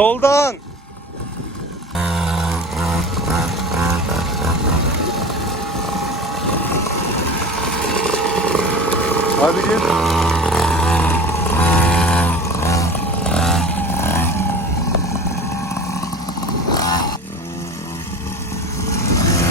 Soldan. Git.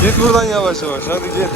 Git buradan yavaş yavaş hadi git.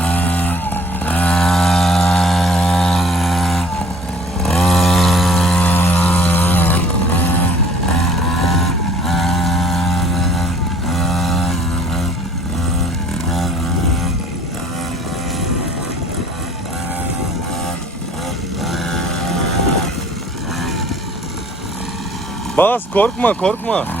Bas korkma korkma.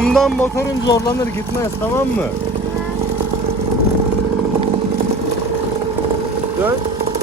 Kumdan motorun zorlanır gitmez tamam mı? Dön.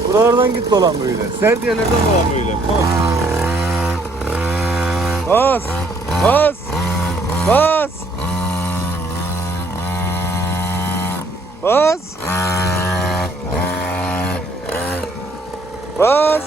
Buralardan git dolan böyle. Sert yerlerden dolan böyle. Bas. Bas. Bas. Bas. Bas. Bas.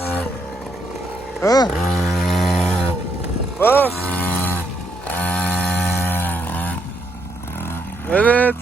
Heh. Bas. Evet.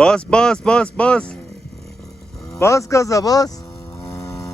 Bas bas bas bas. Bas gaza bas.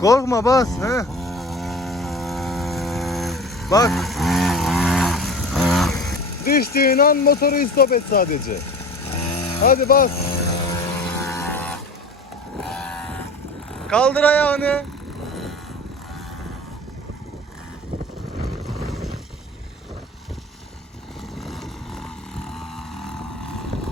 Korkma bas. He. Bak. Düştüğün an motoru stop et sadece. Hadi bas. Kaldır ayağını.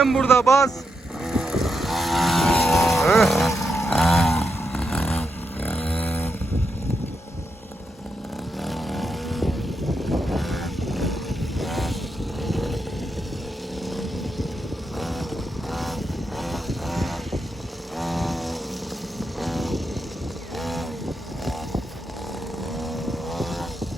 Fren burada bas.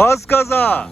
Bas gaza.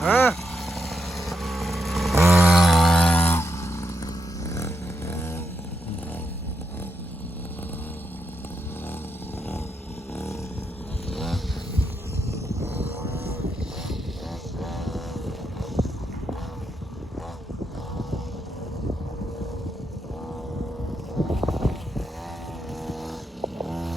Ha?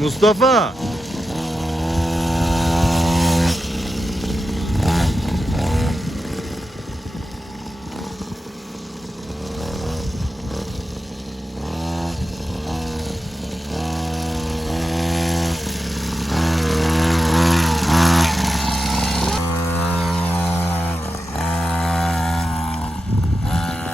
Mustafa.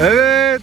Evet.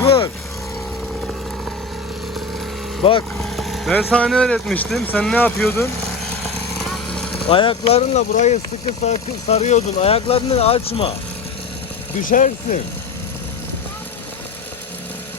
Dur. Bak ben sana ne öğretmiştim? Sen ne yapıyordun? Ayaklarınla burayı sıkı sarı- sarıyordun. Ayaklarını açma. Düşersin.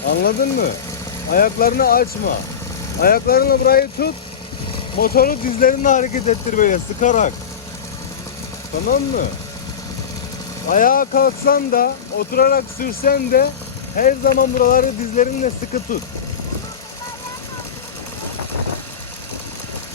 Anladın mı? Ayaklarını açma. Ayaklarınla burayı tut. Motoru dizlerinle hareket ettir böyle sıkarak. Tamam mı? Ayağa kalksan da oturarak sürsen de her zaman buraları dizlerinle sıkı tut.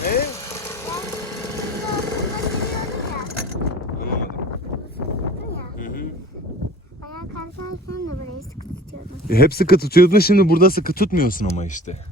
Ne? Anlamadım. Hı hı. Ayağa kalkarsan sen de burayı sıkı tutuyordun. E, Hep sıkı tutuyordun şimdi burada sıkı tutmuyorsun ama işte.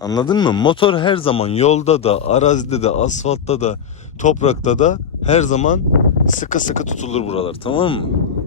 Anladın mı? Motor her zaman yolda da, arazide de, asfaltta da, toprakta da her zaman sıkı sıkı tutulur buralar tamam mı?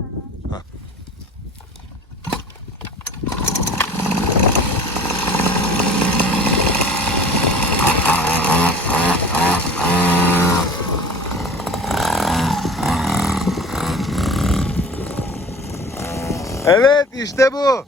Evet işte bu.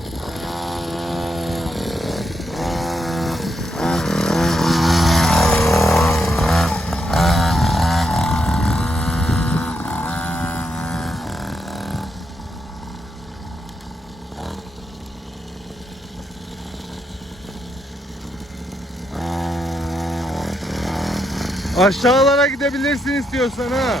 Aşağılara gidebilirsin istiyorsan ha.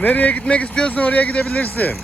Nereye gitmek istiyorsan oraya gidebilirsin.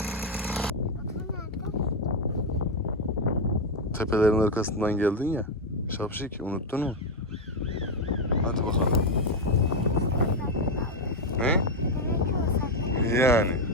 Tepelerin arkasından geldin ya. Şapşik unuttun mu? Hadi bakalım. He? Yani.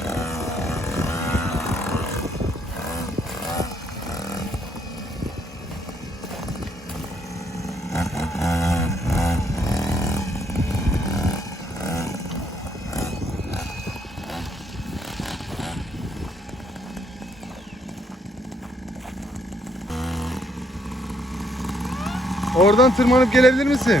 Oradan tırmanıp gelebilir misin?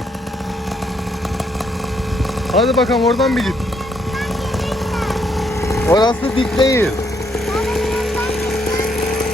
Hadi bakalım oradan bir git. Orası dik değil.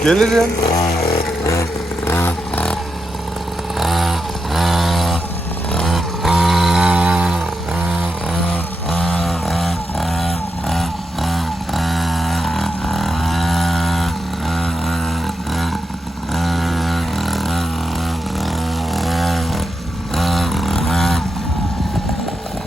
Gelirim.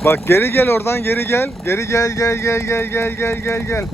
Bak geri gel oradan geri gel. Geri gel gel gel gel gel gel gel gel.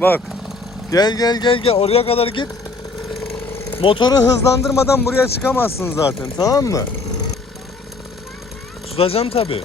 Bak. Gel gel gel gel oraya kadar git. Motoru hızlandırmadan buraya çıkamazsın zaten tamam mı? Tutacağım tabi.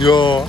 Yo.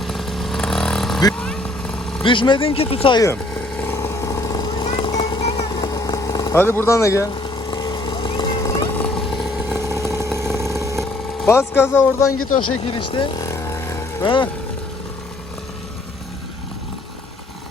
Dü- Düşmedin ki tutayım. Hadi buradan da gel. Bas gaza oradan git o şekil işte. Ha?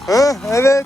Ha evet.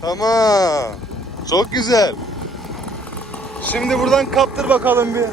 Tamam. Çok güzel. Şimdi buradan kaptır bakalım bir.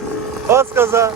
Bas gaza.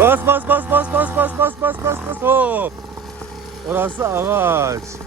Bas bas bas bas bas bas bas bas bas bas hop. Orası ağaç.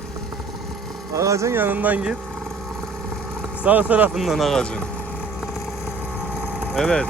Ağacın yanından git. Sağ tarafından ağacın. Evet.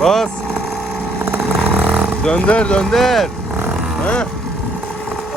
Bas. Dönder dönder. Heh.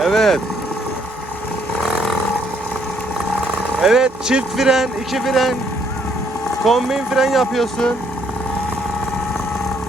Evet. Evet çift fren, iki fren. Kombin fren yapıyorsun.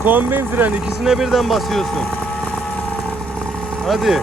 Kombin fren ikisine birden basıyorsun. Hadi.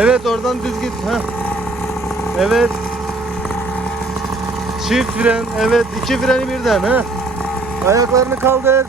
Evet oradan düz git. Heh. Evet. Çift fren. Evet iki freni birden. Heh. Ayaklarını kaldır.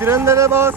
Frenlere bas.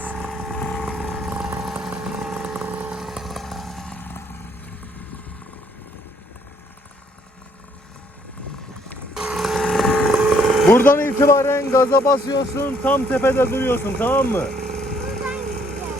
Buradan itibaren gaza basıyorsun, tam tepede duruyorsun, tamam mı?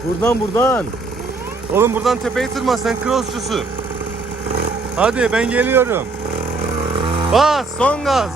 Buradan buradan. Oğlum buradan tepeyi tırma, sen crossçusun. Hadi ben geliyorum. Bas, son gaz.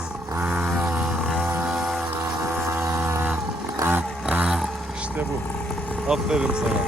İşte bu. Aferin sana.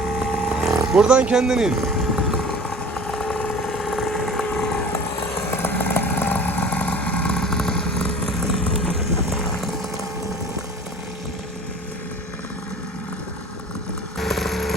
Buradan kendin in.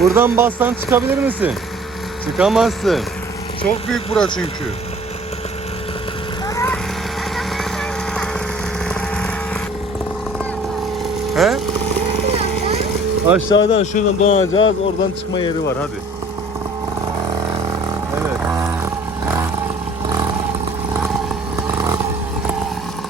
Buradan bassan çıkabilir misin? Çıkamazsın. Çok büyük bura çünkü. He? Aşağıdan şuradan donacağız. Oradan çıkma yeri var. Hadi. Evet.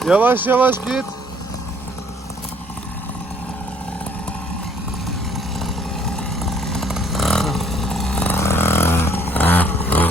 Yavaş yavaş git.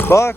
Bak.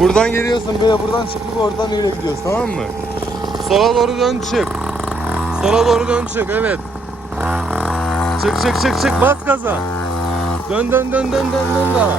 Buradan geliyorsun böyle buradan çıkıp oradan öyle gidiyoruz tamam mı? Sola doğru dön çık. Sola doğru dön çık evet. Çık çık çık çık bas gaza. Dön dön dön dön dön dön daha.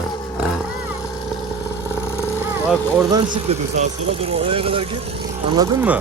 Bak oradan çık dedi sağa sola dur oraya kadar git. Anladın mı?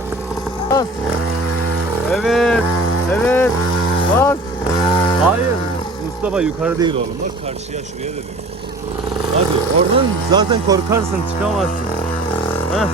Bas. Evet. Evet. Bas. Hayır. Mustafa yukarı değil oğlum. Bak karşıya şuraya dedi. Hadi oradan zaten korkarsın çıkamazsın. Heh.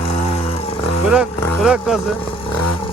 Bırak, bırak gazı.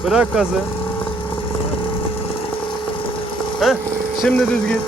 Bırak gazı. Heh. Şimdi düz git.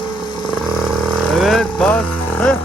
Evet bas. Heh.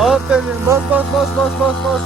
Aferin. Bas bas bas bas bas bas.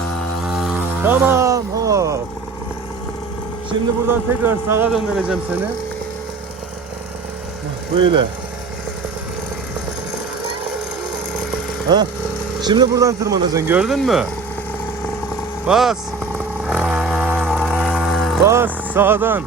Tamam. Hop. Şimdi buradan tekrar sağa döndüreceğim seni. Böyle. Ha? Şimdi buradan tırmanacaksın. Gördün mü? Bas. Bas sağdan.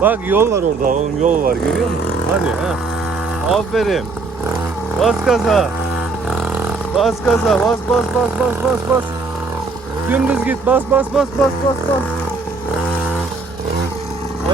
Bak yol var orada oğlum yol var görüyor musun? Hadi ha. Aferin. Bas gaza. Bas gaza. Bas bas bas bas bas bas. Dümdüz git. Bas bas bas bas bas bas.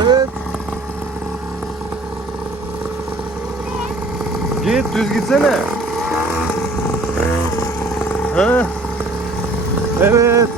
Evet. Git düz gitsene. Ha? Evet.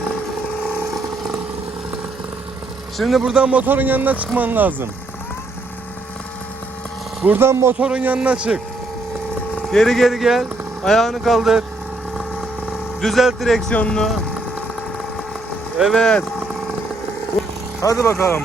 Şimdi buradan motorun yanına çıkman lazım. Buradan motorun yanına çık. Geri geri gel. Ayağını kaldır. Düzelt direksiyonunu. Evet. Hadi bakalım.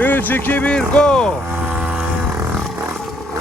3 2 1 go.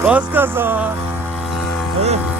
Bas gaza. Hı.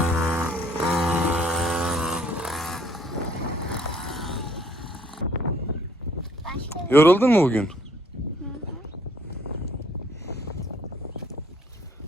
Yoruldun mu bugün?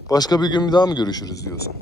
Başka bir gün bir daha mı görüşürüz diyorsun?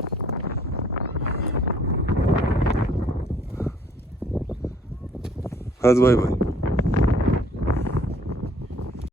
Hadi bay bay.